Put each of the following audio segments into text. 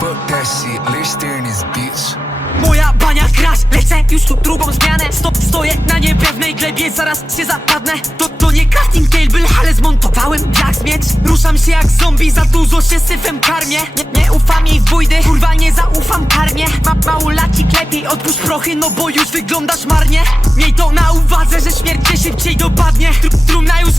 Fuck that shit, Lister in this bitch. Moja bania crash, lecę już tu drugą zmianę. Stop, stoję na niepewnej glebie, zaraz się zapadnę. To, to nie casting cable, ale zmontowałem jak zmiecz Ruszam się jak zombie, za dużo się syfem karmię. Nie, nie ufam jej w bójdy, kurwa nie zaufam karmie. Ma, Małolacik lepiej, odpuść prochy, no bo już wyglądasz marnie. Miej to na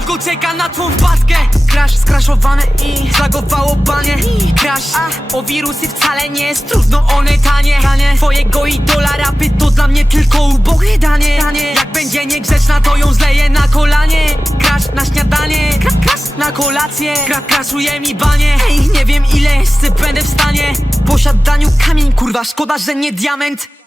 tylko czeka na twą wpadkę. Crash skraszowany i zlagowało banie. Crash, a o wirusy wcale nie jest trudno, one tanie. Tanie. Twojego idola rapy to dla mnie tylko ubogie danie. Jak będzie niegrzeczna to ją zleję na kolanie. Crash na śniadanie, Crash, crash na kolację. Crash, crashuje mi banie. Ej, nie wiem ile jeszcze będę w stanie. Po siadaniu kamień, kurwa, szkoda, że nie diament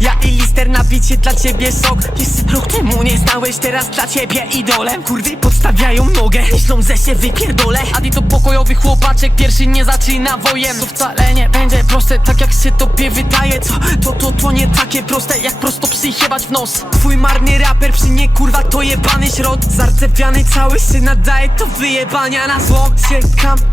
ja, i lister napicie dla ciebie sok. Jest rok temu nie znałeś, teraz dla ciebie idolem. Kurwy podstawiają nogę, myślą, że się wypierdolę. Adi to pokojowy chłopaczek, pierwszy nie zaczyna wojen. To wcale nie będzie proste, tak jak się tobie wydaje. Co, to, to, to nie takie proste, jak prosto psy jebać w nos. Twój marny raper przy nie kurwa, to jebany środ. Zarcepiany cały się nadaje, to wyjebania na zło. Siekam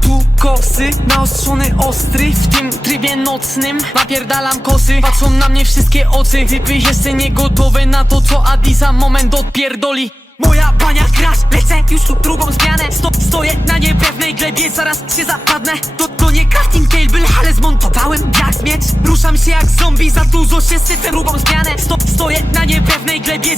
tu kosy, naostrzony ostry W tym trybie nocnym, napierdalam kosy Patrzą na mnie wszystkie oczy, typy jeszcze nie gotowe na to co Adi za moment odpierdoli. Moja bania crash, lecę już tu drugą zmianę. Stop, stoję na niepewnej glebie, zaraz się zapadnę. To, to nie casting cable, ale zmontowałem jak zmiecz Ruszam się jak zombie, za dużo się syfem drugą zmianę. Stop, stoję na niepewnej glebie,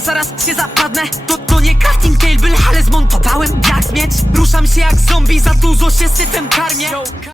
zaraz się zapadnę. To, to nie casting cable, ale zmontowałem jak zmiecz Ruszam się jak zombie, za dużo się syfem karmię